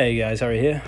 Hey guys, Harry here,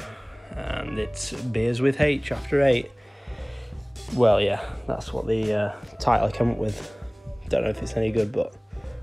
and it's Beers with H after 8. Well, yeah, that's what the uh, title I came up with. Don't know if it's any good, but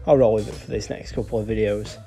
I'll roll with it for this next couple of videos.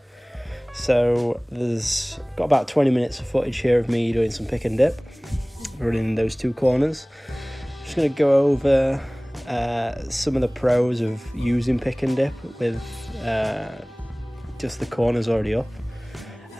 So, there's got about 20 minutes of footage here of me doing some pick and dip, running those two corners. just going to go over uh, some of the pros of using pick and dip with uh, just the corners already up.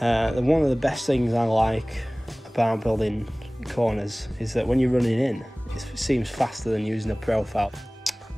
Uh, one of the best things I like about building corners is that when you're running in, it seems faster than using a profile.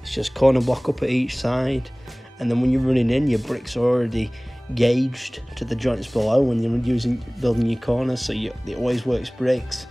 It's just corner block up at each side, and then when you're running in, your bricks are already gauged to the joints below when you're using building your corners, so you, it always works bricks.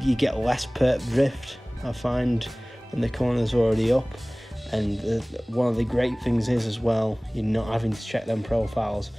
You get less perp drift. I find when the corner's are already up, and one of the great things is as well, you're not having to check them profiles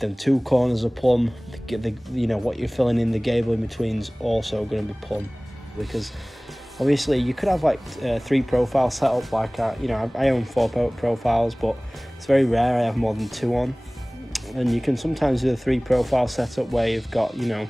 them two corners are plumb. The, the, you know what you're filling in the gable in between is also going to be plumb because obviously you could have like uh, three profiles set up like I, you know I, I own four profiles but it's very rare I have more than two on and you can sometimes do a three profile setup where you've got you know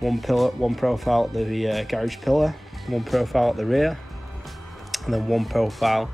one pillar one profile at the uh, garage pillar one profile at the rear and then one profile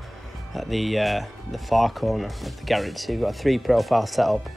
at the uh, the far corner of the garage so you've got a three profile setup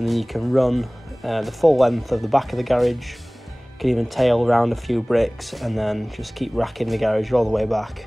and then you can run uh, the full length of the back of the garage. You can even tail around a few bricks and then just keep racking the garage all the way back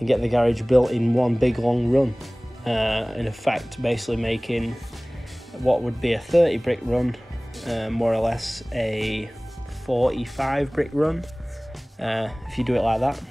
and get the garage built in one big long run. Uh, in effect, basically making what would be a 30 brick run, uh, more or less a 45 brick run, uh, if you do it like that.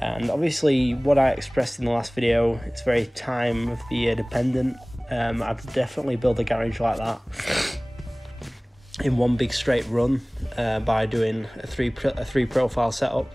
And obviously, what I expressed in the last video, it's very time of the year dependent. Um, I'd definitely build a garage like that in one big straight run uh, by doing a three a three profile setup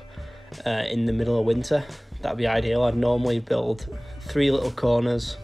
uh, in the middle of winter. That'd be ideal. I'd normally build three little corners,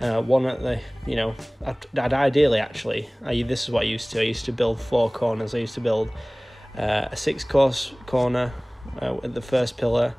uh, one at the you know I'd, I'd ideally actually I, this is what I used to. I used to build four corners. I used to build uh, a six course corner uh, at the first pillar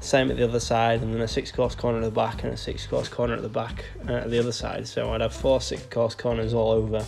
same at the other side, and then a six course corner at the back and a six course corner at the back uh, at the other side. So I'd have four six course corners all over,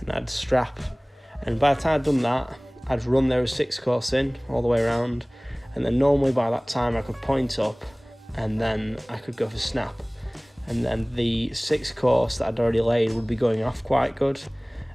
and I'd strap. And by the time I'd done that, I'd run those six course in all the way around, and then normally by that time I could point up, and then I could go for snap, and then the six course that I'd already laid would be going off quite good.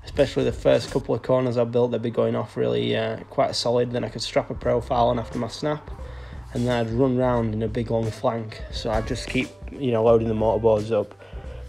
Especially the first couple of corners I built, they'd be going off really uh, quite solid. Then I could strap a profile on after my snap, and then I'd run round in a big long flank. So I'd just keep, you know, loading the mortarboards up,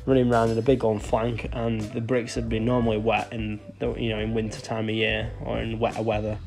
running round in a big long flank, and the bricks would be normally wet in, the, you know, in winter time of year or in wetter weather,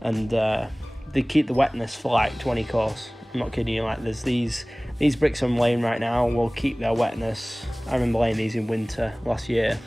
and uh, they keep the wetness for like 20 course. I'm not kidding you. Like there's these these bricks I'm laying right now will keep their wetness. I remember laying these in winter last year.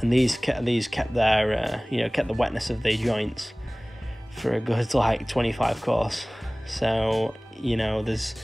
And these kept these kept their uh, you know kept the wetness of the joints for a good like 25 course. So you know there's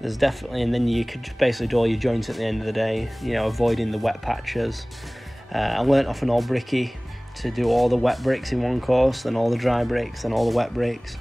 there's definitely and then you could basically do all your joints at the end of the day. You know avoiding the wet patches. Uh, I learnt off an old bricky to do all the wet bricks in one course, then all the dry bricks, then all the wet bricks,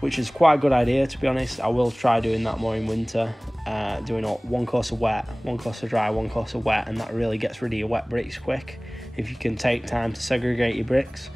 which is quite a good idea to be honest. I will try doing that more in winter, uh, doing all, one course of wet, one course of dry, one course of wet, and that really gets rid of your wet bricks quick if you can take time to segregate your bricks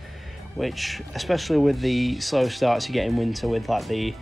which especially with the slow starts you get in winter with like the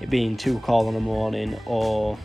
it being too cold in the morning or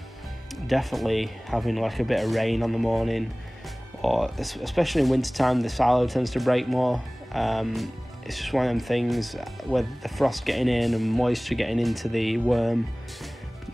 definitely having like a bit of rain on the morning or especially in winter time the silo tends to break more. Um, it's just one of them things with the frost getting in and moisture getting into the worm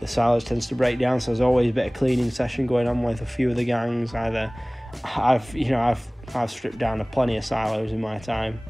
the silos tends to break down. So there's always a bit of cleaning session going on with a few of the gangs. Either I've you know I've I've stripped down a plenty of silos in my time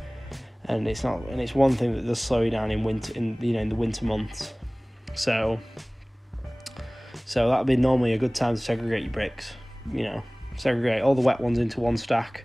and it's not and it's one thing that does slow you down in winter in you know in the winter months. So so that'll be normally a good time to segregate your bricks you know. Segregate all the wet ones into one stack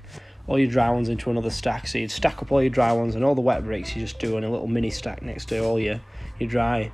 all your dry ones into another stack. So you'd stack up all your dry ones and all the wet bricks you just do in a little mini stack next to all your your dry.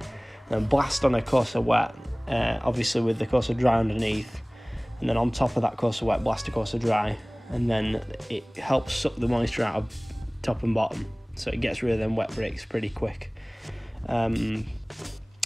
And blast on a course of wet uh, obviously with the course of dry underneath. And then on top of that course of wet blast a course of dry. And then it helps suck the moisture out of top and bottom, so it gets rid of them wet bricks pretty quick. Um,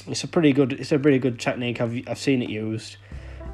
it's a pretty good it's a pretty good technique. I've I've seen it used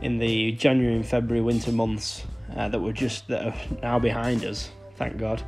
in the January and February winter months uh, that were just that are now behind us. Thank God.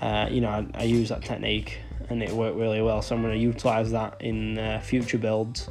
uh, you know, I, I use that technique and it worked really well. So I'm going to utilize that in uh, future builds.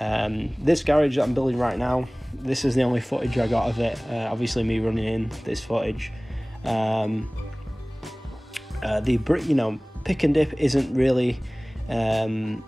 Um, this garage that I'm building right now, this is the only footage I got of it. Uh, obviously, me running in this footage. Um, uh, the brick, you know, pick and dip isn't really. Um,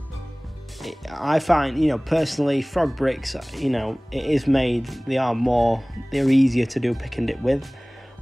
I find, you know, personally, frog bricks, you know, it is made. They are more, they're easier to do pick and dip with.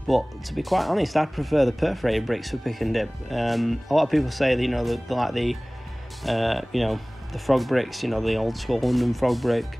But to be quite honest, I prefer the perforated bricks for pick and dip. Um, a lot of people say you know they like the, uh, you know, the frog bricks. You know, the old school London frog brick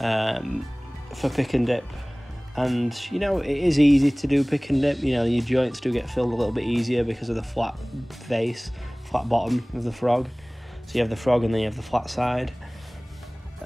um, for pick and dip. And you know, it is easy to do pick and dip. You know, your joints do get filled a little bit easier because of the flat face, flat bottom of the frog. So you have the frog and then you have the flat side.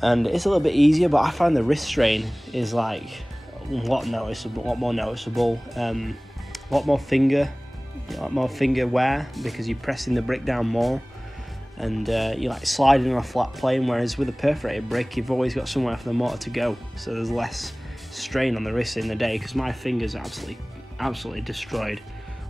And it's a little bit easier, but I find the wrist strain is like a lot noticeable, a lot more noticeable, um, a lot more finger, a lot more finger wear because you're pressing the brick down more, and uh, you're like sliding on a flat plane. Whereas with a perforated brick, you've always got somewhere for the motor to go, so there's less strain on the wrist in the day. Because my fingers are absolutely, absolutely destroyed.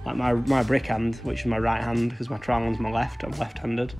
Like my my brick hand, which is my right hand, because my trowel my left. I'm left-handed.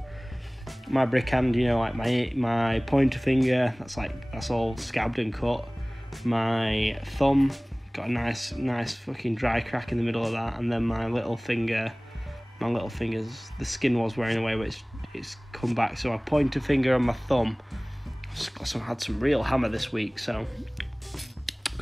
My brick hand, you know, like my my pointer finger, that's like that's all scabbed and cut my thumb got a nice nice fucking dry crack in the middle of that and then my little finger my little fingers the skin was wearing away but it's, it's come back so my pointer finger and my thumb I've had some real hammer this week so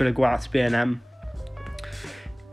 gonna go out to B&M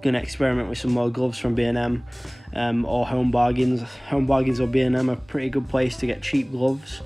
gonna experiment with some more gloves from B&M um, or Home Bargains Home Bargains or B&M are a pretty good place to get cheap gloves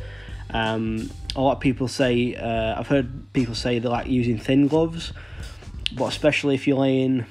um, a lot of people say uh, I've heard people say they like using thin gloves, but especially if you're laying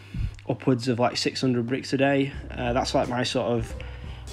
upwards of like 600 bricks a day, uh, that's like my sort of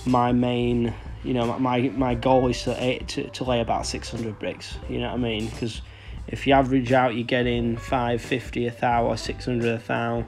my main. You know, my my goal is to to, to lay about 600 bricks. You know what I mean? Because if you average out, you're getting 550 a thou or 600 a thou.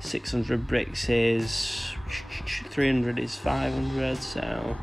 600 bricks is 300 is 500, so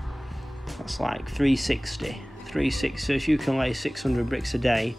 that's like 360. 360. So if you can lay 600 bricks a day,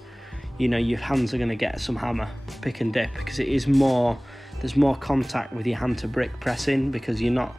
you know your hands are going to get some hammer pick and dip because it is more. There's more contact with your hand to brick pressing because you're not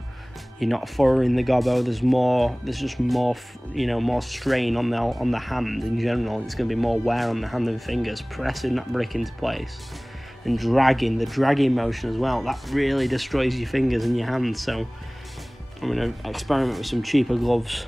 you're not furrowing the gobbo. There's more. There's just more. You know, more strain on the on the hand in general. It's going to be more wear on the hand and fingers pressing that brick into place and dragging the dragging motion as well. That really destroys your fingers and your hands. So I'm going to experiment with some cheaper gloves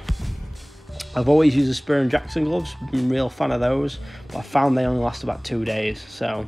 I've always used the Spear and Jackson gloves, been a real fan of those, but I found they only last about two days. So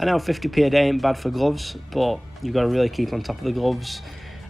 I know 50p a day ain't bad for gloves, but you've got to really keep on top of the gloves.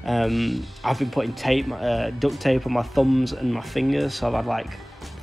Um, I've been putting tape, uh, duct tape on my thumbs and my fingers, so I've had like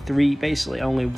three, basically only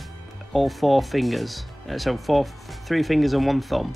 all four fingers, uh, so four, three fingers and one thumb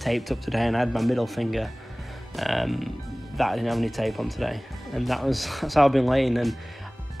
taped up today, and I had my middle finger um, that I didn't have any tape on today, and that was that's how I've been laying. And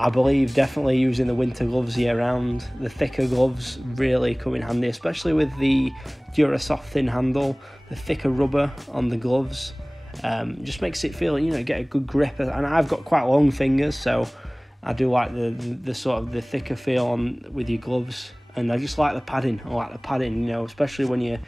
I believe definitely using the winter gloves year round. The thicker gloves really come in handy, especially with the Durasoft thin handle, the thicker rubber on the gloves. Um, just makes it feel, you know, get a good grip. And I've got quite long fingers, so I do like the, the, the sort of the thicker feel on with your gloves. And I just like the padding. I like the padding, you know, especially when you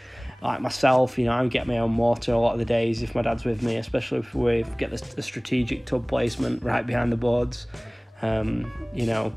like myself, you know, I get my own water a lot of the days if my dad's with me, especially if we get the, strategic tub placement right behind the boards. Um, you know,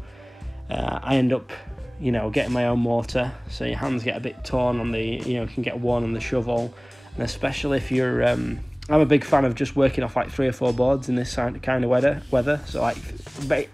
uh, I end up, you know, getting my own mortar, so your hands get a bit torn on the, you know, can get worn on the shovel, and especially if you're, um, I'm a big fan of just working off like three or four boards in this kind of weather. Weather, so like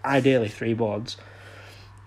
ideally three boards.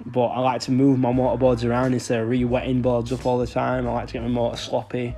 But I like to move my mortar boards around instead of re-wetting boards up all the time. I like to get my mortar sloppy.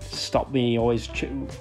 Stop me always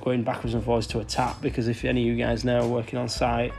going backwards and forwards to a tap because if any of you guys know working on site,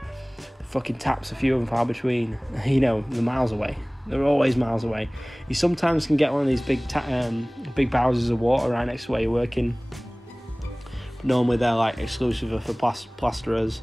fucking taps a few and far between. You know, they're miles away. They're always miles away. You sometimes can get one of these big ta- um, big bowsers of water right next to where you're working. Normally they're like exclusive for plasterers,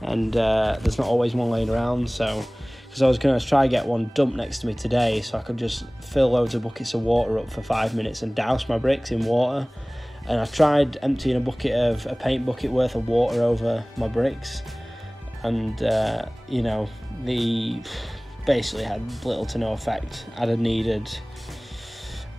and uh, there's not always one laying around. So, because I was going to try to get one dumped next to me today, so I could just fill loads of buckets of water up for five minutes and douse my bricks in water. And I tried emptying a bucket of a paint bucket worth of water over my bricks and uh, you know the basically had little to no effect. I'd have needed,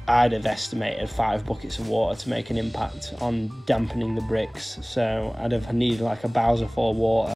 I'd have estimated five buckets of water to make an impact on dampening the bricks. So I'd have needed like a bowser of water